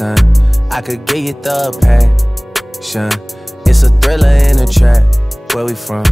I could get you the passion. It's a thriller in a trap. Where we from?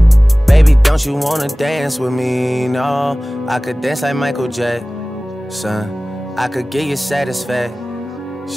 Baby, don't you wanna dance with me? No, I could dance like Michael Jackson. I could get you satisfaction.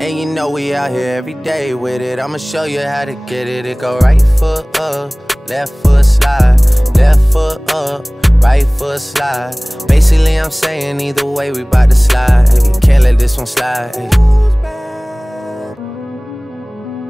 And you know we out here every day with it. I'ma show you how to get it. It go right foot up, left foot slide, foot slide. Basically, I'm saying either way, we bout to slide. Hey, can't let this one slide. Hey.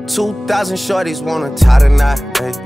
2,000 shorties wanna tie tonight,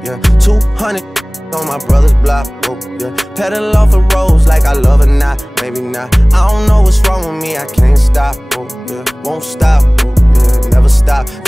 yeah. 200 on my brother's block, oh, yeah. Petal off a rose like I love or not, maybe not. I don't know what's wrong with me, I can't stop, oh, yeah. Won't stop, oh, stop.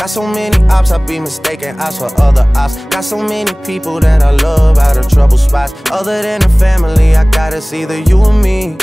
Got so many ops, I be mistaken ops for other ops. Got so many people that I love out of trouble spots. Other than the family, I got it's either you or me.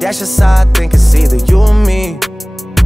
That's just how I think it's either you or me.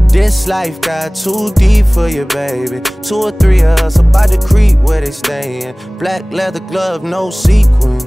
This life got too deep for you, baby. Two or three of us about to creep where they stayin'. Black leather glove, no sequins.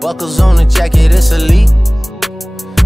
Buckles on the jacket, it's Alyx.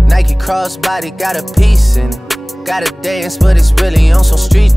Nike crossbody got a piece in it. Gotta dance, but it's really on some street.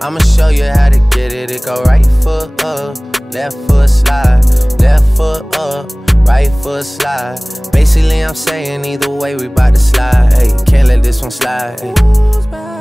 I'ma show you how to get it. It go right foot up, left foot slide, left foot up, right foot slide. Basically, I'm saying either way, we bout to slide. Hey, can't let this one slide. Hey.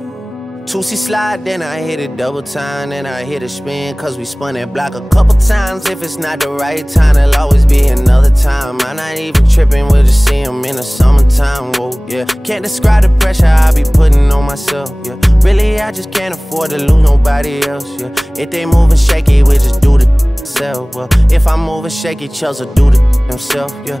Toosie slide, then I hit it double time, then I hit a spin, cause we spun that block a couple times. If it's not the right time, it'll always be another time. I'm not even tripping, we'll just see him in the summertime, whoa, yeah. Can't describe the pressure I be putting on myself, yeah. Really, I just can't afford to lose nobody else, yeah. If they moving shaky, we just do the self, well. If I'm moving shaky, Chelsea do the himself, yeah.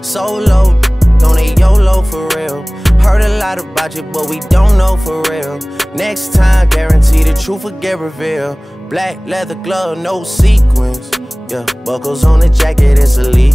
Solo, don't need YOLO for real. Heard a lot about you, but we don't know for real. Next time, guarantee the truth will get revealed. Black leather glove, no sequins. Yeah, buckles on the jacket, it's Alyx.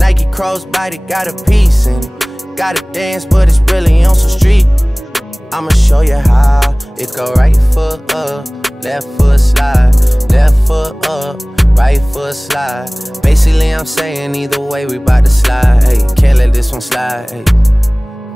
Nike crossbody got a piece in it. Gotta dance, but it's really on some street. I'ma show you how. It go right foot up, left foot slide, left foot up, right foot slide. Basically, I'm saying either way, we bout to slide. Hey, can't let this one slide.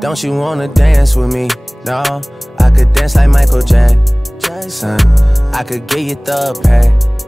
Don't you wanna dance with me? No, I could dance like Michael Jackson. I could get you the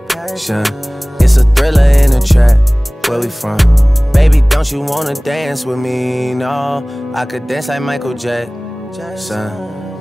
passion. It's a thriller in a trap. Where we from? Baby, don't you wanna dance with me? No, I could dance like Michael Jackson.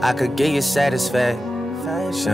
I could get you satisfaction.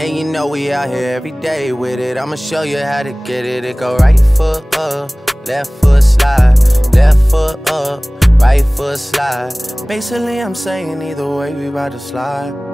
And you know we out here every day with it. I'ma show you how to get it. It go right foot up, left foot slide, left foot up right foot slide. Basically, I'm saying either way, we about to slide.